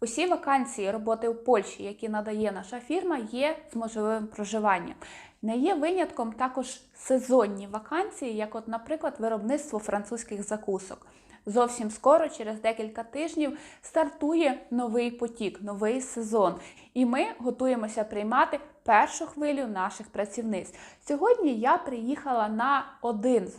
Усі вакансії роботи в Польщі, які надає наша фірма, є з можливим проживанням. Не є винятком також сезонні вакансії, як, от, наприклад, виробництво французьких закусок. Зовсім скоро, через декілька тижнів, стартує новий потік, новий сезон. І ми готуємося приймати першу хвилю наших працівниць. Сьогодні я приїхала на один з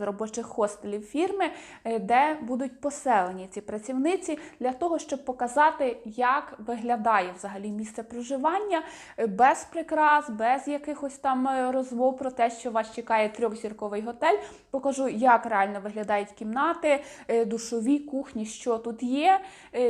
робочих хостелів фірми, е, де будуть поселені ці працівниці, для того, щоб показати, як виглядає взагалі місце проживання е, без прикрас, без якихось там е, розмов про те, що вас чекає трьохзірковий готель. Покажу, як реально виглядають кімнати, душові кухні, що тут є,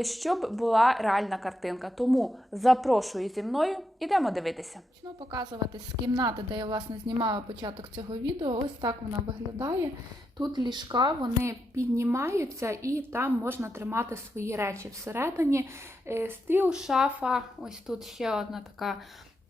щоб була реальна картинка. Тому запрошую зі мною, ідемо дивитися. Почну показувати з кімнати, де я власне знімала початок цього відео. Ось так вона виглядає. Тут ліжка вони піднімаються, і там можна тримати свої речі всередині. Е, Стіл, шафа. Ось тут ще одна така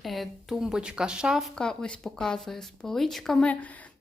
е, тумбочка, шафка. Ось показую з поличками.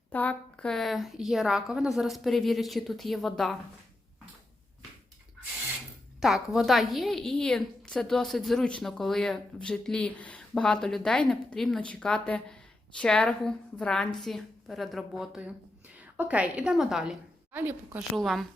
Так, е, є раковина. Зараз перевірю, чи тут є вода. Так, вода є, і це досить зручно, коли в житлі багато людей, не потрібно чекати чергу вранці перед роботою. Окей, ідемо далі. Далі покажу вам.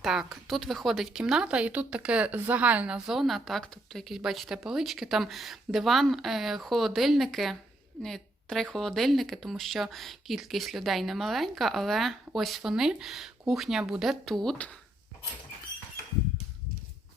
Так, тут виходить кімната, і тут така загальна зона, так, тобто якісь, бачите, полички, там диван, е, холодильники, е, три холодильники, тому що кількість людей не маленька, але ось вони. Кухня буде тут.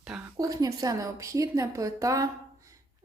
Так, кухня все необхідне, плита,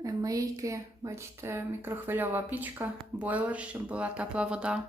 е, мийки, бачите, мікрохвильова пічка, бойлер, щоб була тепла вода.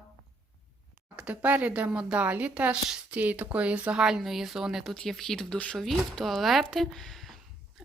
Так, тепер йдемо далі. Теж з цієї такої загальної зони тут є вхід в душові, в туалети.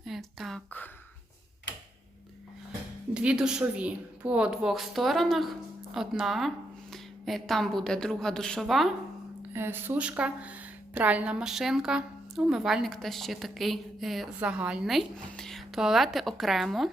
Е, Так. Дві душові по двох сторонах. Одна. Е, Там буде друга душова, сушка, пральна машинка. Умивальник теж ще такий е, загальний. Туалети окремо.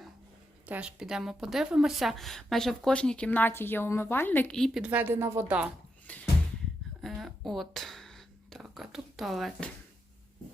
Теж підемо подивимося. Майже в кожній кімнаті є умивальник і підведена вода. Е, От. Так, а тут туалет.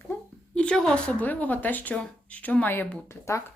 Ну, нічого особливого, те, що, що має бути. так?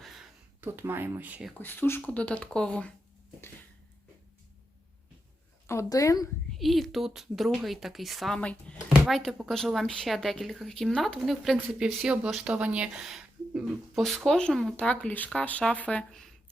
Тут маємо ще якусь сушку додаткову. Один. І тут другий такий самий. Давайте покажу вам ще декілька кімнат. Вони, в принципі, всі облаштовані по-схожому, так, ліжка, шафи,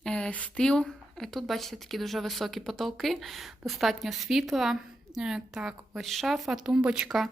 е, стіл. Е, Тут, бачите, такі дуже високі потолки, достатньо світла. Е, Так, ось шафа, тумбочка,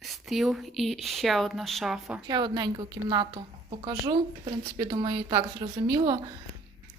стіл і ще одна шафа. Ще одненьку кімнату покажу. В принципі, думаю, і так зрозуміло,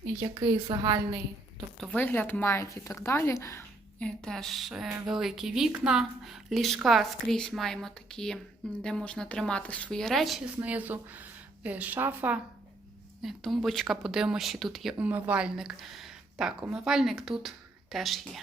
який загальний тобто вигляд мають і так далі. Е, Теж е, великі вікна, ліжка скрізь маємо такі, де можна тримати свої речі знизу, Е, шафа, тумбочка, подивимося, тут є умивальник. Так, умивальник тут теж є.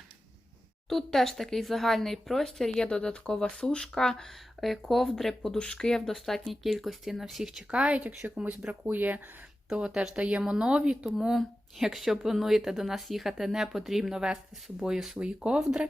Тут теж такий загальний простір, є додаткова сушка, е, ковдри, подушки в достатній кількості на всіх чекають. Якщо комусь бракує, то теж даємо нові. Тому, якщо плануєте до нас їхати, не потрібно вести з собою свої ковдри.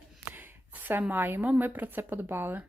Все маємо, ми про це подбали.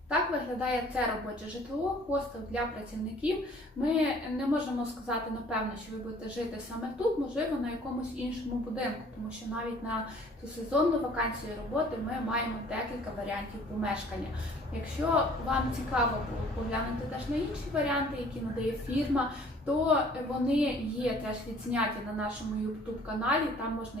Так виглядає це робоче житло, хостел для працівників. Ми не можемо сказати напевно, що ви будете жити саме тут, можливо, на якомусь іншому будинку, тому що навіть на ту сезонну вакансію роботи ми маємо декілька варіантів помешкання. Якщо вам цікаво було поглянути теж на інші варіанти, які надає фірма, то вони є теж відзняті на нашому YouTube каналі, там можна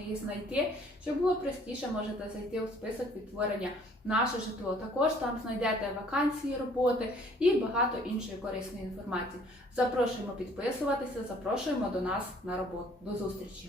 їх знайти. Щоб було простіше, можете зайти у список відтворення наше житло. Також там знайдете вакансії роботи і багато іншої корисної інформації. Запрошуємо підписуватися, запрошуємо до нас на роботу. До зустрічі!